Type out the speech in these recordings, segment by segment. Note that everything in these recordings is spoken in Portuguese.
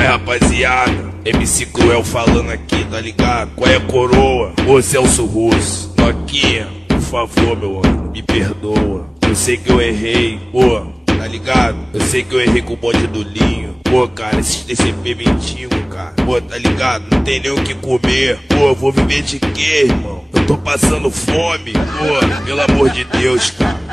Aí rapaziada, MC Cruel falando aqui, tá ligado? Qual é a coroa? Ô Celso Russo, Noquinha, por favor, meu ano, me perdoa. Eu sei que eu errei, pô, tá ligado? Eu sei que eu errei com o bonde do Linho. Pô, cara, esses TCP mentindo, cara. Pô, tá ligado? Não tem nem o que comer. Pô, vou viver de quê, irmão? Eu tô passando fome. Pô, pelo amor de Deus, cara.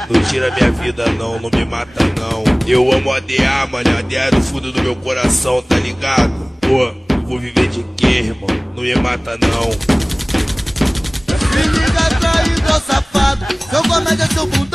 Não tira minha vida, não. Não me mata, não. Eu amo a DA, mano. A DA é do fundo do meu coração, tá ligado? Pô, vou viver de quê, irmão? Não me mata, não. Se liga, traído, safado. Seu comédia, seu bundão.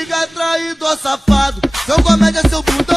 Liga, traído, safado. Seu comédia, seu bundão.